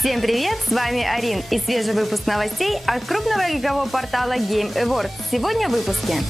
Всем привет, с вами Арин и свежий выпуск новостей от крупного игрового портала Game Awards. Сегодня в выпуске.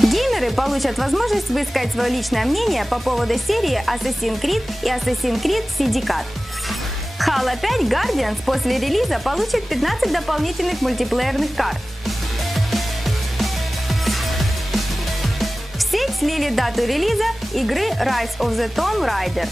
Геймеры получат возможность высказать свое личное мнение по поводу серии Assassin's Creed и Assassin's Creed Syndicate. Halo 5 Guardians после релиза получит 15 дополнительных мультиплеерных карт. Слили дату релиза игры Rise of the Tomb Raider.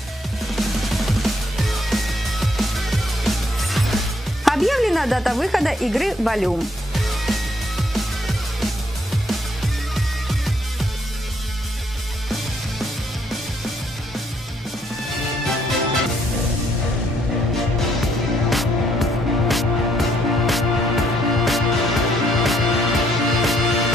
Объявлена дата выхода игры Volume.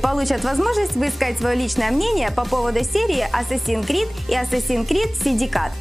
Получат возможность высказать свое личное мнение по поводу серии Assassin's Creed и Assassin's Creed Syndicate.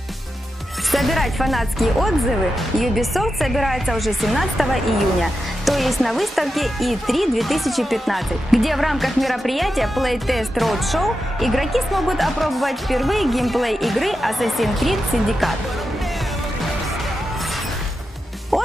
Собирать фанатские отзывы Ubisoft собирается уже 17 июня, то есть на выставке E3 2015, где в рамках мероприятия Playtest Roadshow игроки смогут опробовать впервые геймплей игры Assassin's Creed Syndicate.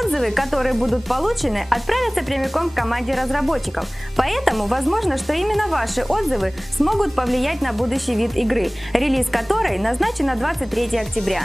Отзывы, которые будут получены, отправятся прямиком к команде разработчиков. Поэтому возможно, что именно ваши отзывы смогут повлиять на будущий вид игры, релиз которой назначен на 23 октября.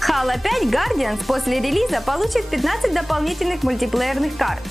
Halo 5 Guardians после релиза получит 15 дополнительных мультиплеерных карт.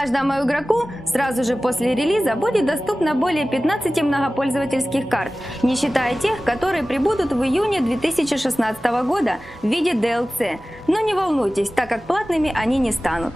Каждому игроку сразу же после релиза будет доступно более 15 многопользовательских карт, не считая тех, которые прибудут в июне 2016 года в виде DLC. Но не волнуйтесь, так как платными они не станут.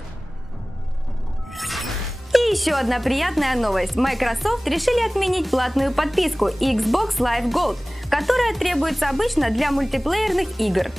И еще одна приятная новость. Microsoft решили отменить платную подписку Xbox Live Gold, которая требуется обычно для мультиплеерных игр.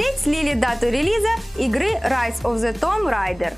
Сеть слили дату релиза игры Rise of the Tomb Raider.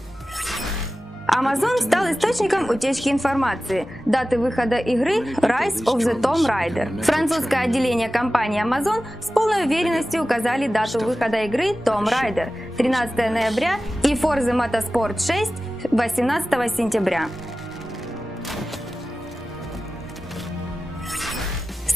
Amazon стал источником утечки информации, даты выхода игры Rise of the Tomb Raider. Французское отделение компании Amazon с полной уверенностью указали дату выхода игры Tomb Raider 13 ноября и Forza Motorsport 6 18 сентября.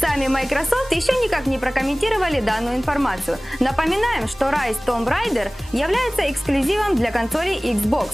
Сами Microsoft еще никак не прокомментировали данную информацию. Напоминаем, что Rise Tomb Raider является эксклюзивом для консолей Xbox.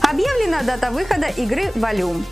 Объявлена дата выхода игры Volume.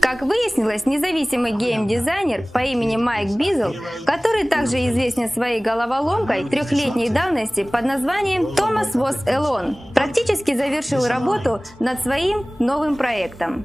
Как выяснилось, независимый гейм-дизайнер по имени Майк Бизел, который также известен своей головоломкой трехлетней давности под названием «Томас Was Alone», практически завершил работу над своим новым проектом.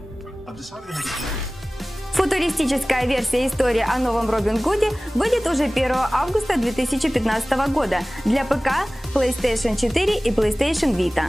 Футуристическая версия истории о новом Робин Гуде выйдет уже 1 августа 2015 года для ПК, PlayStation 4 и PlayStation Vita.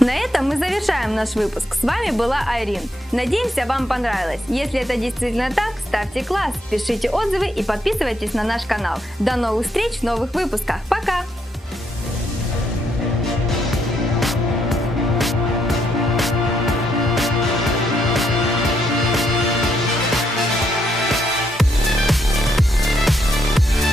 На этом мы завершаем наш выпуск. С вами была Айрин. Надеемся, вам понравилось. Если это действительно так, ставьте класс, пишите отзывы и подписывайтесь на наш канал. До новых встреч в новых выпусках. Пока!